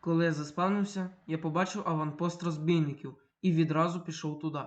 Коли я заспавнився, я побачив аванпост розбійників і відразу пішов туди.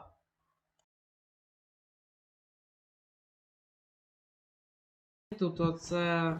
Тут оце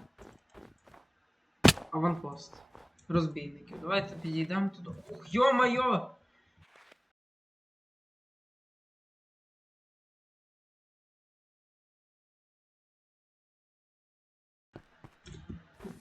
аванпост розбійників. Давайте підійдемо туди. Ух, йо-моє!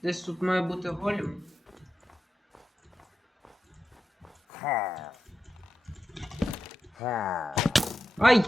Десь тут має бути голем. Ай!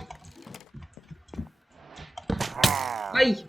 Ай!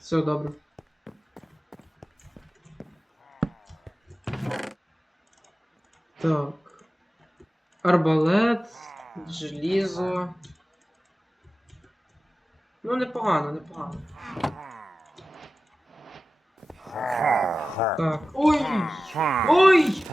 Все добре. Так. Арбалет, желізо. Ну, непогано, непогано. Так. Ой! Ой!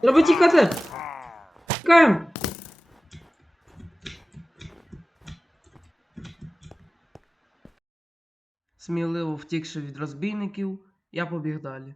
Треба тікати! Тікаємо! Сміливо втікши від розбійників, я побіг далі.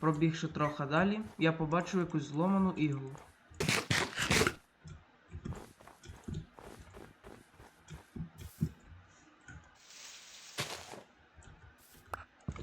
Пробігши трохи далі, я побачив якусь зломану іглу.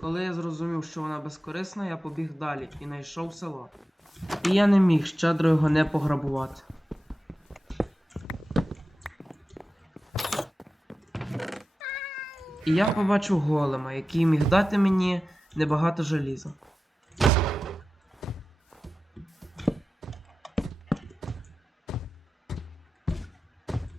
Коли я зрозумів, що вона безкорисна, я побіг далі і знайшов село. І я не міг щедро його не пограбувати. І я побачив голема, який міг дати мені небагато желіза.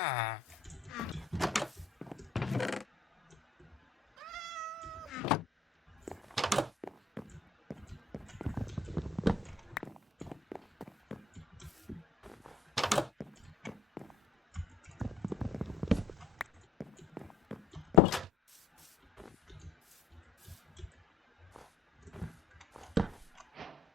Ah.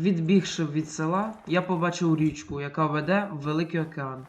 Відбігши від села, я побачив річку, яка веде в Великий океан.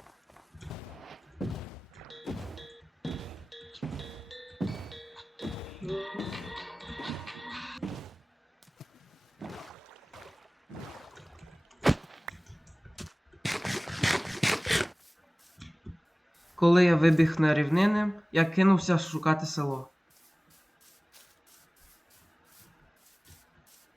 Коли я вибіг на рівнини, я кинувся шукати село.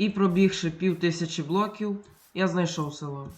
І пробігши пів тисячі блоків, я знайшов село.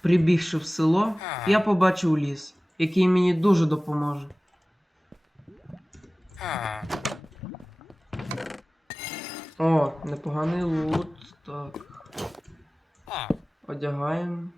Прибігши в село, я побачив ліс, який мені дуже допоможе. О, непоганий лут. Так. Одягаємо.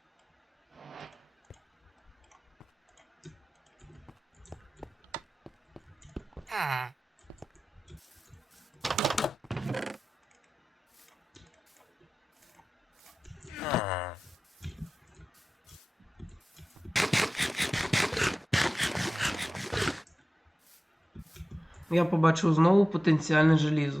Я побачив знову потенціальне желізо.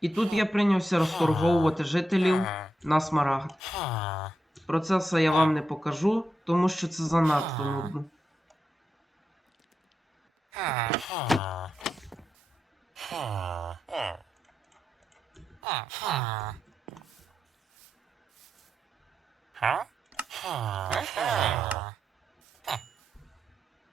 І тут я прийнявся розторговувати жителів на смарагд. Процеса я вам не покажу, тому що це занадто нудно.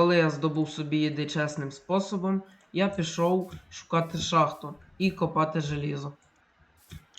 Коли я здобув собі їди чесним способом, я пішов шукати шахту і копати желізо.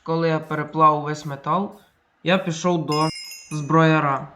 Коли я переплав увесь метал, я пішов до зброяра.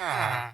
Ha.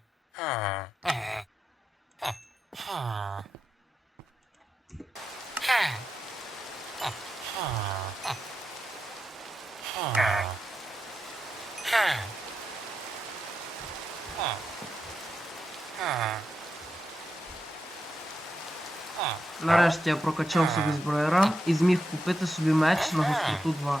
Нарешті я прокачав собі зброєра і зміг купити собі меч на гостроту 2.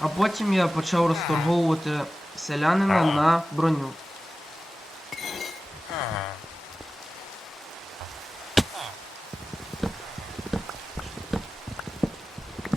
А потім я почав розторговувати селянина на броню.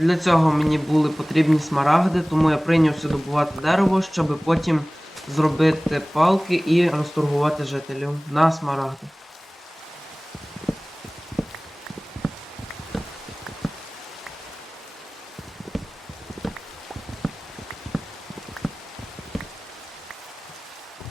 Для цього мені були потрібні смарагди, тому я прийнявся добувати дерево, щоб потім зробити палки і розторгувати жителів на смарагди.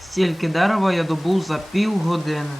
Стільки дерева я добув за пів години.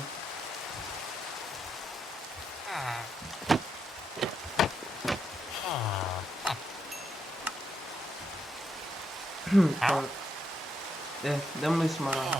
Де, де мої смарагди?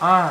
А,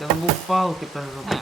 я забув палки переробив.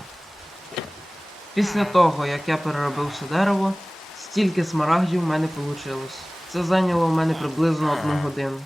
Після того, як я переробив все дерево, стільки смарагдів в мене вийшло. Це зайняло в мене приблизно одну годину.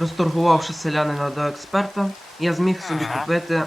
Розторгувавши селянина до експерта, я зміг собі купити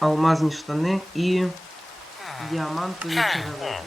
алмазні штани і діамантові черевики.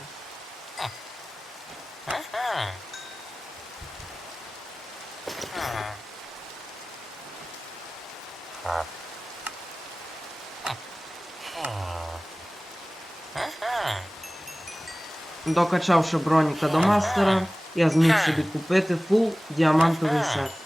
Докачавши броніка до мастера, я зміг собі купити фул діамантовий сет.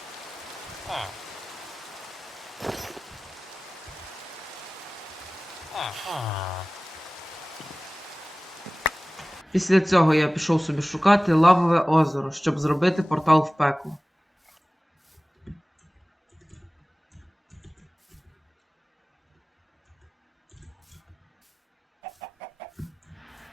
Після цього я пішов собі шукати лавове озеро, щоб зробити портал в пекло.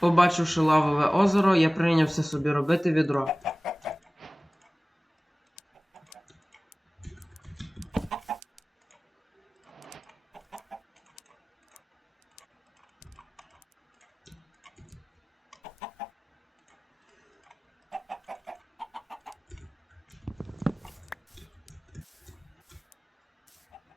Побачивши лавове озеро, я прийнявся собі робити відро.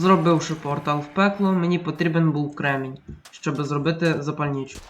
Зробивши портал в пекло, мені потрібен був кремінь, щоб зробити запальничку.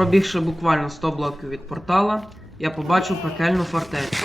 Пробігши буквально 100 блоків від портала, я побачив пекельну фортецю.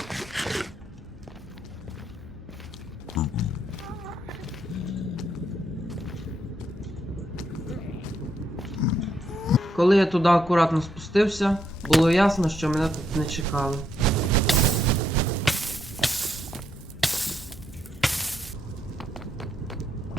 Коли я туди акуратно спустився, було ясно, що мене тут не чекали.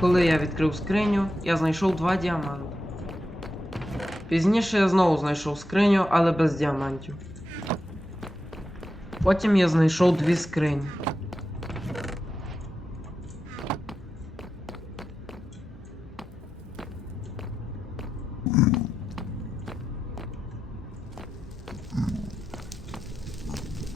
Коли я відкрив скриню, я знайшов два діаманти. Пізніше я знову знайшов скриню, але без діамантів. Потім я знайшов дві скрині.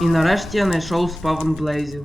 І нарешті я знайшов спавн блейзів.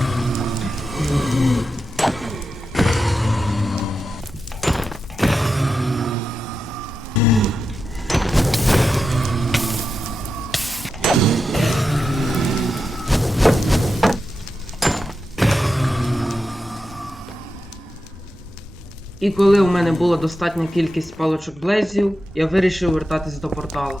І коли у мене була достатня кількість паличок блейзів, я вирішив вертатись до портала.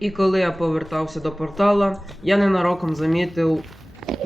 І коли я повертався до портала, я ненароком замітив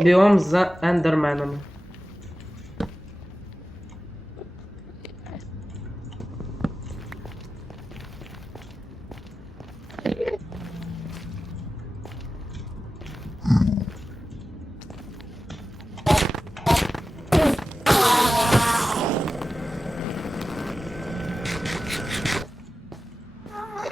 біом з ендерменами.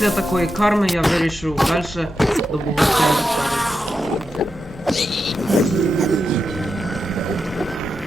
Після такої карми я вирішив далі добувати ендерпери.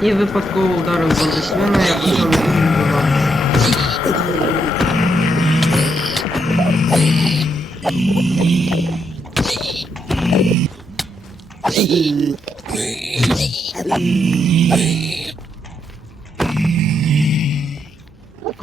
І випадково ударив зомбісмена, я почав їх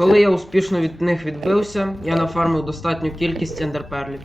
Коли я успішно від них відбився, я нафармив достатню кількість ендерперлів.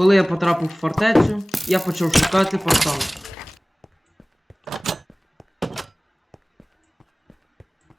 Коли я потрапив в фортецю, я почав шукати портал.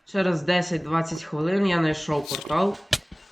Через 10-20 хвилин я знайшов портал,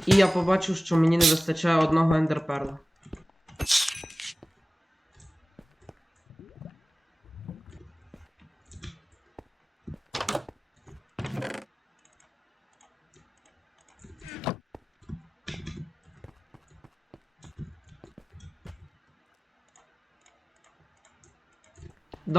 і я побачив, що мені не вистачає одного ендерперла.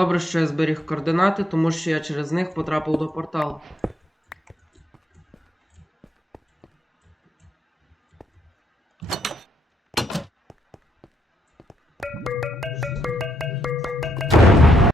Добре, що я зберіг координати, тому що я через них потрапив до порталу.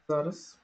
Зараз.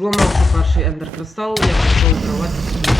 Зламавши перший ендер кристал, я пішов вкривати собі.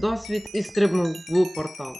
Досвід і стрибнув в портал.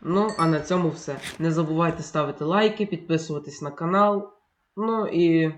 Ну, а на цьому все. Не забувайте ставити лайки, підписуватись на канал. Ну і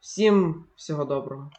всім всього доброго.